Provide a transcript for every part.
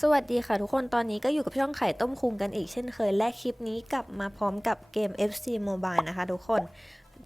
สวัสดีค่ะทุกคนตอนนี้ก็อยู่กับช่องไข่ต้มคุงกันอีกเช่นเคย และคลิปนี้กลับมาพร้อมกับเกม FC Mobile นะคะทุกคน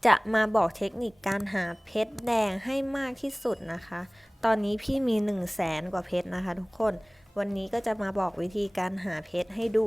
จะมาบอกเทคนิคการหาเพชรแดงให้มากที่สุดนะคะ ตอนนี้พี่มี 1 0 0 0 0แสนกว่าเพชรนะคะทุกคน วันนี้ก็จะมาบอกวิธีการหาเพชรให้ดู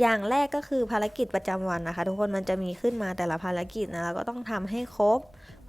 อย่างแรกก็คือภารกิจประจำวันนะคะ ทุกคนมันจะมีขึ้นมาแต่ละภารกิจนะเราก็ต้องทำให้ครบ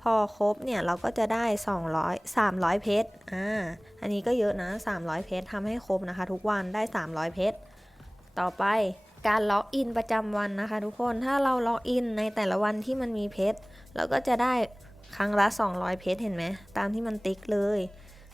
พอครบเนี่ยเราก็จะได้ 200 300 เพชรอ่าอันนี้ก็เยอะนะ 300 เพชรทำให้ครบนะคะ ทุกวันได้ 300 เพชรต่อไปการล็อกอินประจำวันนะคะ ทุกคนถ้าเราล็อกอินในแต่ละวันที่มันมีเพชรเราก็จะได้ครั้งละ 200 เพชรเห็นไหมตามที่มันติ๊กเลย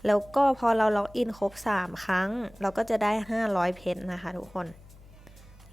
แล้วก็พอเราล็อกอินครบ 3 ครั้ง เราก็จะได้ 500 เพชรนะคะ ทุกคน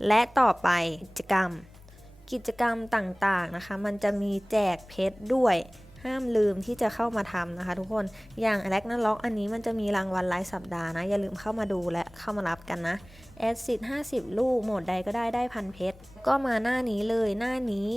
และต่อไปกิจกรรม กิจกรรมต่างๆนะคะ มันจะมีแจกเพชรด้วย ห้ามลืมที่จะเข้ามาทำนะคะ ทุกคนอย่างแลกนาล็อกอันนี้มันจะมีรางวัลรายสัปดาห์นะ อย่าลืมเข้ามาดูและเข้ามารับกันนะแอดซิด50 ลูกโหมดใดก็ได้ได้พันเพชรก็มาหน้านี้เลยหน้านี้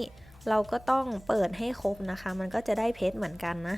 เราก็ต้องเปิดให้ครบนะคะ มันก็จะได้เพชรเหมือนกันนะ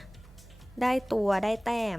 ได้ตัวได้แต้ม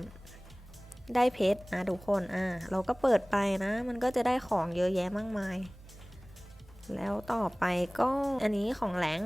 ได้เพชรนะทุกคนอ่าเราก็เปิดไปนะ มันก็จะได้ของเยอะแยะมากมาย แล้วต่อไปก็อันนี้ของแหลง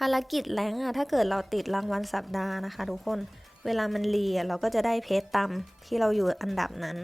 ภารกิจแรงอะถ้าเกิดเราติดรางวัลสัปดาห์นะคะ ทุกคน เวลามันเรียเราก็จะได้เพชรตามที่เราอยู่อันดับนั้น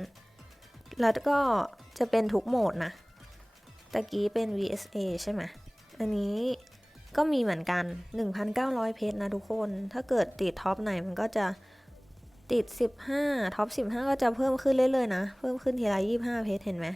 แล้วก็จะเป็นทุกโหมดนะ ตะกี้เป็น VSA ใช่ไหม อันนี้ก็มีเหมือนกัน 1,900 เพชรนะทุกคน ถ้าเกิดติดท็อปไหนมันก็จะติด 15 ท็อป 15 ก็จะเพิ่มขึ้นเรื่อยๆนะ เพิ่มขึ้นทีละ25 เพชรเห็นไหม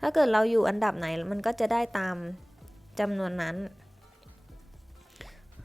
ถ้าเกิดเราอยู่อันดับไหนมันก็จะได้ตามจำนวนนั้น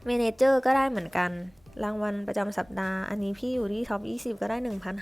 เมนเจอร์ก็ได้เหมือนกัน รางวัลประจำสัปดาห์ อันนี้พี่อยู่ที่ท็อป 20 ก็ได้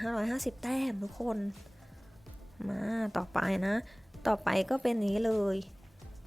1,550 แต้มทุกคน มาต่อไปนะ ต่อไปก็เป็นนี้เลย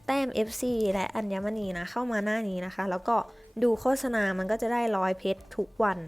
แต้ม FC และอัญมณีนะ เข้ามาหน้านี้นะคะ แล้วก็ดูโฆษณามันก็จะได้ร้อยเพชรทุกวัน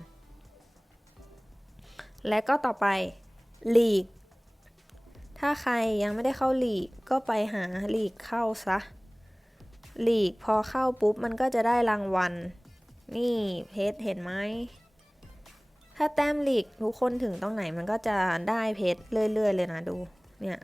และก็ต่อไปลีก ถ้าใครยังไม่ได้เข้าลีกก็ไปหาลีกเข้าซะ ลีกพอเข้าปุ๊บมันก็จะได้รางวัล นี่เพชรเห็นไหม ถ้าแต้มลีกทุกคนถึงตรงไหนมันก็จะได้เพชรเรื่อย ๆ เลยนะดู เนี่ย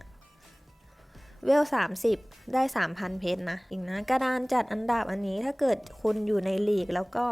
เวล 30 ได้ 3,000 เพชรนะ อีกนะ กระดานจัดอันดับอันนี้ถ้าเกิดคุณอยู่ในลีก แล้วก็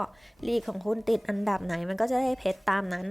ลีกของคุณติดอันดับไหน มันก็จะได้เพชรตามนั้น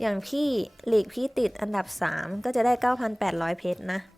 อย่างพี่ลีกพี่ติดอันดับ 3 ก็จะได้ 9,800 เพชรนะอะ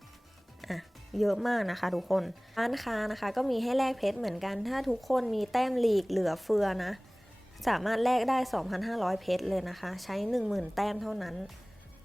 เยอะมากนะคะ ทุกคน ร้านค้านะคะ ก็มีให้แลกเพชรเหมือนกัน ถ้าทุกคนมีแต้มลีกเหลือเฟือนะ สามารถแลกได้ 2,500 เพชรเลยนะคะ ใช้ 10,000 แต้มเท่านั้น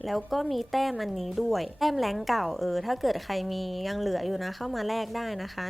แล้วก็มีแต้มอันนี้ด้วย แต้มแรงเก่าเออ ถ้าเกิดใครมียังเหลืออยู่นะ เข้ามาแลกได้นะคะ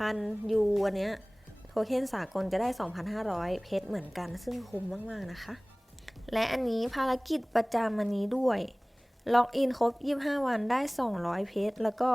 1,000ยูอันเนี้ยโทเค็นสากลจะได้ 2,500 เพชรเหมือนกัน ซึ่งคุ้มมาก ๆ นะคะ และอันนี้ภารกิจประจำอันนี้ด้วย ล็อกอินครบ 25 วันได้ 200 เพชร แล้วก็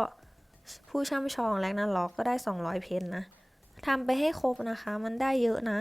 ผู้ช่ำชองแลกนะล็อกก็ได้ 200 เพชรนะทำไปให้ครบนะคะ มันได้เยอะนะ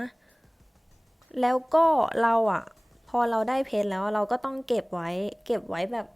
แล้วก็เราอะพอเราได้เพชรแล้วเราก็ต้องเก็บไว้ เก็บไว้แบบ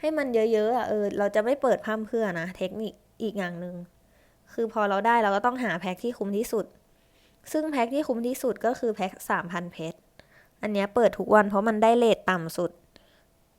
ให้มันเยอะๆอะเออเราจะไม่เปิดพร่ำเพื่อนะ เทคนิคอีกอย่างหนึ่งคือพอเราได้เราก็ต้องหาแพ็คที่คุ้มที่สุด ซึ่งแพ็คที่คุ้มที่สุดก็คือแพ็ค3,000 เพชรอันนี้เปิดทุกวันเพราะมันได้เลทต่ำสุด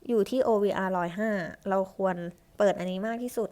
อยู่ที่ OVR 105 เราควรเปิดอันนี้มากที่สุด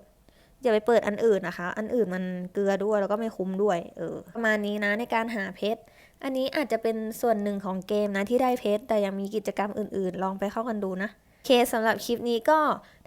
อย่าไปเปิดอันอื่นนะคะ อันอื่นมันเกลือด้วยแล้วก็ไม่คุ้มด้วย เออ ประมาณนี้นะในการหาเพชร อันนี้อาจจะเป็นส่วนหนึ่งของเกมนะที่ได้เพชร แต่ยังมีกิจกรรมอื่นๆ ลองไปเข้ากันดูนะเคสำหรับคลิปนี้ก็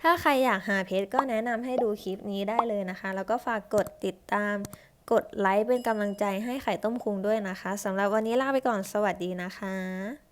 ถ้าใครอยากหาเพชรก็แนะนำให้ดูคลิปนี้ได้เลยนะคะ แล้วก็ฝากกดติดตาม กดไลค์เป็นกำลังใจให้ไข่ต้มคุงด้วยนะคะสำหรับวันนี้ลาไปก่อนสวัสดีนะคะ